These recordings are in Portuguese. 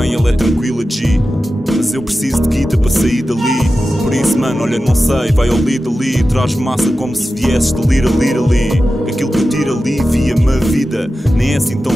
mãe, ela é tranquila, G. Mas eu preciso de guita para sair dali. Por isso, mano, olha, não sei, vai ao lead ali. Traz massa como se viesses de lir a lir ali. Aquilo que eu tiro ali via-me a vida. Nem é assim tão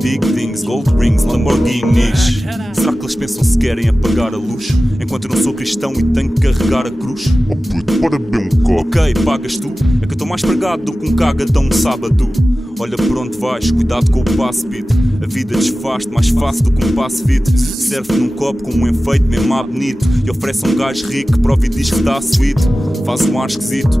big things, gold rings, Lamborghinis. Será que eles pensam se querem apagar a luz? Enquanto eu não sou cristão e tenho que carregar a cruz? Oh puto, um copo. Ok, pagas tu. É que eu estou mais pregado do que um cagadão um sábado. Olha por onde vais, cuidado com o passo beat. A vida desfaz-te mais fácil do que um passo fit. Serve num copo com um enfeite mesmo à bonito. E oferece a um gajo rico que prova e diz que está sweet. Faz um ar esquisito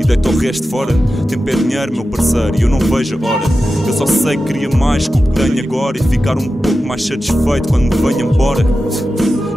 e deita o resto fora. Tempo é dinheiro, meu parceiro, e eu não vejo a hora. Eu só sei que queria mais que o que agora e ficar um pouco mais satisfeito quando me venho embora.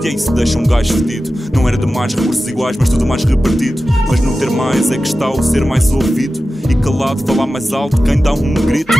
E é isso deixa um gajo fedido. Não era de mais recursos iguais, mas tudo mais repartido. Mas no ter mais é que está o ser mais ouvido. E calado, falar mais alto, quem dá um grito.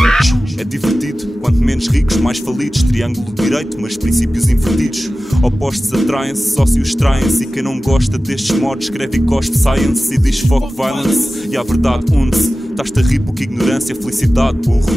É divertido, quanto menos ricos, mais falidos. Triângulo direito, mas princípios invertidos. Opostos atraem-se, sócios traem-se. E quem não gosta destes modos escreve e cospe science e diz fuck violence. E a verdade une-se. Estás-te a rir porque ignorância, felicidade, burro.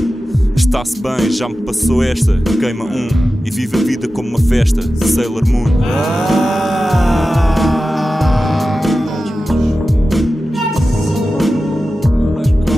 Está-se bem, já me passou esta. Queima um e vive a vida como uma festa. Sailor Moon.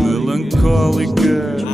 Melancólica.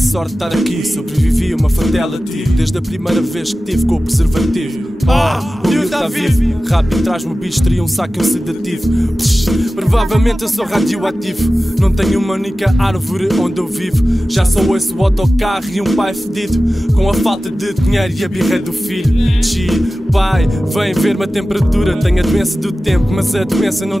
Sorte estar aqui, sobrevivi a uma fatality Desde a primeira vez que tive com o preservativo. Ah, o miúdo está vivo? Rápido traz-me o bicho, teria um saco e um sedativo. Psh, Provavelmente eu sou radioativo. Não tenho uma única árvore onde eu vivo. Já só ouço o autocarro e um pai fedido. Com a falta de dinheiro e a birra do filho. Chi, pai, vem ver-me a temperatura. Tenho a doença do tempo, mas a doença não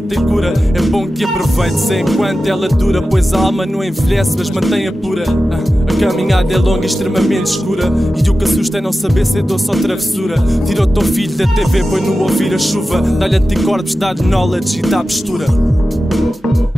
tem cura. É bom que aproveite-se enquanto ela dura Pois a alma não envelhece, mas mantém-a pura. Ah, A caminhada é longa e extremamente escura. E o que assusta é não saber se é doce ou travessura. Tira o teu filho da TV, põe no ouvir a chuva. Dá-lhe anticorpos, dá-lhe knowledge e dá postura.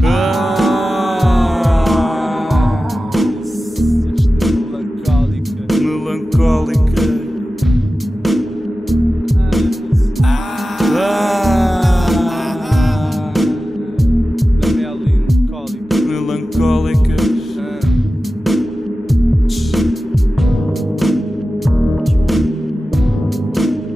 Melancólica.